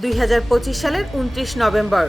দুই হাজার পঁচিশ সালের উনত্রিশ নভেম্বর।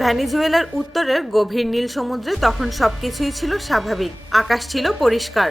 ভ্যানিজুয়েলার উত্তরের গভীর নীল সমুদ্রে তখন সবকিছুই ছিল স্বাভাবিক, আকাশ ছিল পরিষ্কার।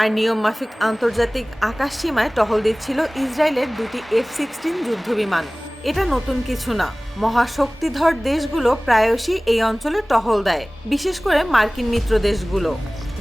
আর নিয়ম মাফিক আন্তর্জাতিক আকাশ সীমায় টহল দিচ্ছিল ইসরায়েলের দুটি এফ সিক্সটিন যুদ্ধবিমান। এটা নতুন কিছু না, মহাশক্তিধর দেশগুলো প্রায়শই এই অঞ্চলে টহল দেয়, বিশেষ করে মার্কিন মিত্র দেশগুলো।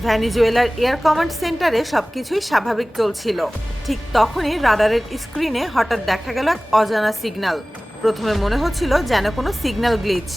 ভ্যানিজুয়েলার এয়ার কমান্ড সেন্টারে সবকিছুই স্বাভাবিক চলছিল। ঠিক তখনই রাডারের স্ক্রিনে হঠাৎ দেখা গেল এক অজানা সিগন্যাল। প্রথমে মনে হচ্ছিল যেন কোনো সিগন্যাল গ্লিচ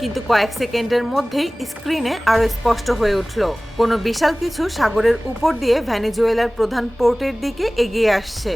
কিন্তু কয়েক সেকেন্ডের মধ্যেই স্ক্রিনে আরও স্পষ্ট হয়ে উঠল। কোনো বিশাল কিছু সাগরের উপর দিয়ে ভ্যানিজুয়েলার প্রধান পোর্টের দিকে এগিয়ে আসছে।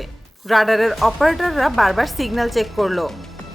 রাডারের অপারেটররা বারবার সিগন্যাল চেক করল।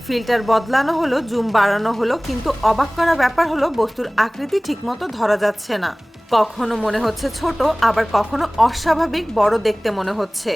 ফিল্টার বদলানো হলো, জুম বাড়ানো হলো, কিন্তু অবাক করা ব্যাপার হলো বস্তুর আকৃতি ঠিকমতো ধরা যাচ্ছে না। কখনো মনে হচ্ছে ছোট, আবার কখনো অস্বাভাবিক, বড় দেখতে মনে হচ্ছে।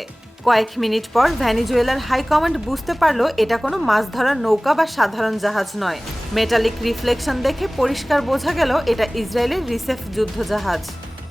কয়েক মিনিট পর ভ্যানিজুয়েলার হাই কমান্ড বুঝতে পারল এটা কোনো মাছ ধরার নৌকা বা সাধারণ জাহাজ নয়। মেটালিক রিফ্লেকশন দেখে পরিষ্কার বোঝা গেল এটা ইসরায়েলের রিসেফ যুদ্ধজাহাজ।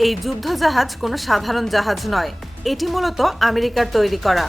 এই যুদ্ধজাহাজ কোনো সাধারণ জাহাজ নয়। এটি মূলত আমেরিকার তৈরি করা।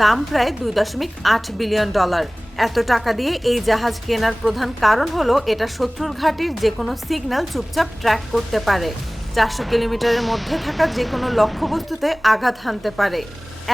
দাম প্রায় দুই দশমিক আট বিলিয়ন ডলার। এত টাকা দিয়ে এই জাহাজ কেনার প্রধান কারণ হলো এটা শত্রুর ঘাঁটির যে কোনো সিগন্যাল চুপচাপ ট্র্যাক করতে পারে। চারশো কিলোমিটারের মধ্যে থাকা যে কোনো লক্ষ্যবস্তুতে আঘাত হানতে পারে।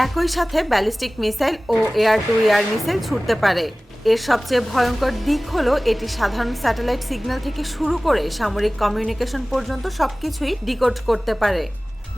একই সাথে ব্যালিস্টিক মিসাইল ও এয়ার টু এয়ার মিসাইল ছুটতে পারে। এর সবচেয়ে ভয়ঙ্কর দিক হলো, এটি সাধারণ স্যাটেলাইট সিগন্যাল থেকে শুরু করে সামরিক কমিউনিকেশন পর্যন্ত সবকিছুই ডিকোড করতে পারে।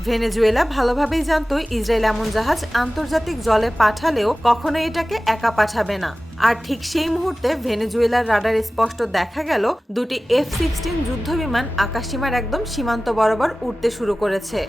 ভেনেজুয়েলা ভালোভাবেই জানত ইসরায়েল এমন জাহাজ আন্তর্জাতিক জলে পাঠালেও কখনো এটাকে একা পাঠাবে না। আর ঠিক সেই মুহূর্তে ভেনেজুয়েলার রাডার স্পষ্ট দেখা গেল, দুটি এফ সিক্সটিন যুদ্ধবিমান আকাশসীমার একদম সীমান্ত বরাবর উঠতে শুরু করেছে।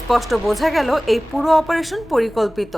স্পষ্ট বোঝা গেল, এই পুরো অপারেশন পরিকল্পিত।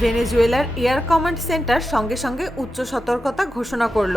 ভেনেজুয়েলার এয়ার কমান্ড সেন্টার সঙ্গে সঙ্গে উচ্চ সতর্কতা ঘোষণা করল।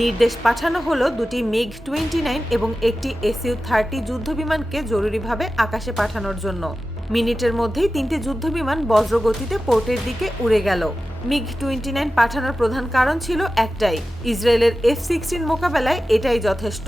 নির্দেশ পাঠানো হলো দুটি মিগ টোয়েন্টি নাইন এবং একটি এসইউ থার্টি যুদ্ধবিমানকে জরুরিভাবে আকাশে পাঠানোর জন্য। মিনিটের মধ্যেই তিনটি যুদ্ধবিমান বজ্রগতিতে পোর্টের দিকে উড়ে গেল। মিগ টোয়েন্টি নাইন পাঠানোর প্রধান কারণ ছিল একটাই, ইসরায়েলের এফ সিক্সটিন মোকাবেলায় এটাই যথেষ্ট।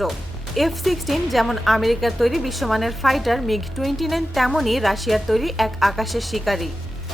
এফ সিক্সটিন যেমন আমেরিকার তৈরি বিশ্বমানের ফাইটার, মিগ টোয়েন্টি নাইন তেমনই রাশিয়ার তৈরি এক আকাশের শিকারী।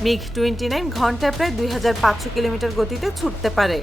মিগ টোয়েন্টি নাইন ঘন্টায় প্রায় দুই হাজার পাঁচশো কিলোমিটার গতিতে ছুটতে পারে।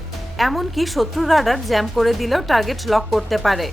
এমনকি শত্রু রাডার জ্যাম করে দিলেও টার্গেট লক করতে পারে।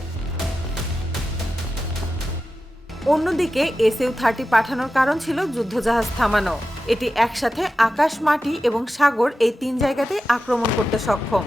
অন্যদিকে এসইউ থার্টি পাঠানোর কারণ ছিল যুদ্ধজাহাজ থামানো। এটি একসাথে আকাশ, মাটি এবং সাগর এই তিন জায়গাতেই আক্রমণ করতে সক্ষম।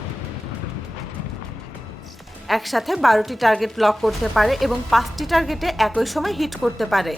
একসাথে বারোটি টার্গেট লক করতে পারে এবং পাঁচটি টার্গেটে একই সময় হিট করতে পারে।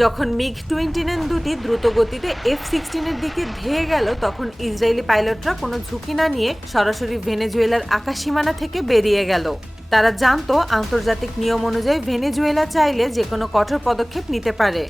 যখন মিগ টোয়েন্টি নাইন দুটি দ্রুত গতিতে এফ সিক্সটিনের দিকে ধেয়ে গেল, তখন ইসরায়েলি পাইলটরা কোনো ঝুঁকি না নিয়ে সরাসরি ভেনেজুয়েলার আকাশ সীমানা থেকে বেরিয়ে গেল। তারা জানতো আন্তর্জাতিক নিয়ম অনুযায়ী ভেনেজুয়েলা চাইলে যে কোনো কঠোর পদক্ষেপ নিতে পারে।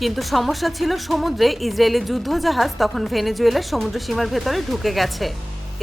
কিন্তু সমস্যা ছিল সমুদ্রে, ইসরায়েলি যুদ্ধজাহাজ তখন ভেনেজুয়েলার সমুদ্র সীমার ভেতরে ঢুকে গেছে।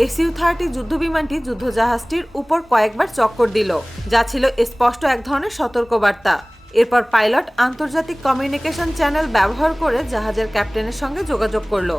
এসইউ থার্টি যুদ্ধবিমানটি যুদ্ধজাহাজটির উপর কয়েকবার চক্কর দিল, যা ছিল স্পষ্ট এক ধরনের সতর্কবার্তা। এরপর পাইলট আন্তর্জাতিক কমিউনিকেশন চ্যানেল ব্যবহার করে জাহাজের ক্যাপ্টেনের সঙ্গে যোগাযোগ করল।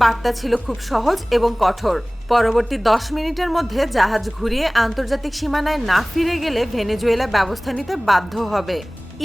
বার্তা ছিল খুব সহজ এবং কঠোর। পরবর্তী দশ মিনিটের মধ্যে জাহাজ ঘুরিয়ে আন্তর্জাতিক সীমানায় না ফিরে গেলে ভেনেজুয়েলা ব্যবস্থা নিতে বাধ্য হবে।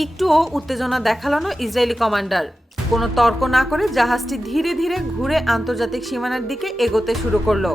একটুও উত্তেজনা দেখাল না ইসরায়েলি কমান্ডার। কোনো তর্ক না করে জাহাজটি ধীরে ধীরে ঘুরে আন্তর্জাতিক সীমানার দিকে এগোতে শুরু করল।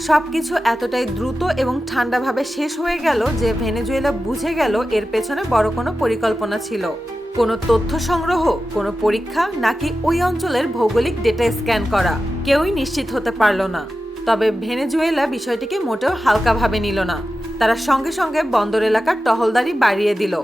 সবকিছু এতটাই দ্রুত এবং ঠান্ডাভাবে শেষ হয়ে গেল যে ভেনেজুয়েলা বুঝে গেল এর পেছনে বড় কোনো পরিকল্পনা ছিল। কোনো তথ্য সংগ্রহ, কোনো পরীক্ষা, নাকি ওই অঞ্চলের ভৌগোলিক ডেটা স্ক্যান করা? কেউই নিশ্চিত হতে পারল না। তবে ভেনেজুয়েলা বিষয়টিকে মোটেও হালকাভাবে নিল না। তারা সঙ্গে সঙ্গে বন্দর এলাকার টহলদারি বাড়িয়ে দিল।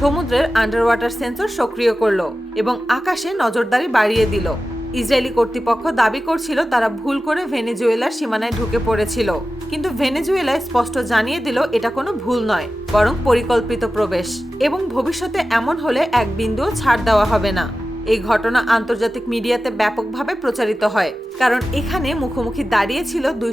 সমুদ্রের আন্ডার ওয়াটার সেন্সর সক্রিয় করল এবং আকাশে নজরদারি বাড়িয়ে দিল। ইসরায়েলি কর্তৃপক্ষ দাবি করছিল তারা ভুল করে ভেনেজুয়েলার সীমানায় ঢুকে পড়েছিল। কিন্তু ভেনেজুয়েলা স্পষ্ট জানিয়ে দিল এটা কোনো ভুল নয়, বরং পরিকল্পিত প্রবেশ। এবং ভবিষ্যতে এমন হলে এক বিন্দুও ছাড় দেওয়া হবে না। এই ঘটনা আন্তর্জাতিক মিডিয়াতে ব্যাপকভাবে প্রচারিত হয়, কারণ এখানে মুখোমুখি দাঁড়িয়ে ছিল দুই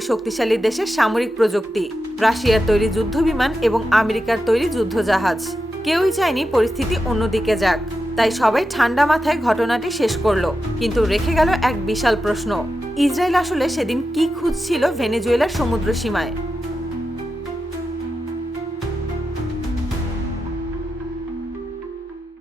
শক্তিশালী দেশের সামরিক প্রযুক্তি, রাশিয়ার তৈরি যুদ্ধবিমান এবং আমেরিকার তৈরি যুদ্ধজাহাজ। কেউই চায়নি পরিস্থিতি অন্যদিকে যাক। তাই সবাই ঠান্ডা মাথায় ঘটনাটি শেষ করল। কিন্তু রেখে গেল এক বিশাল প্রশ্ন। ইসরায়েল আসলে সেদিন কি খুঁজছিল ভেনেজুয়েলার সমুদ্র সীমায়?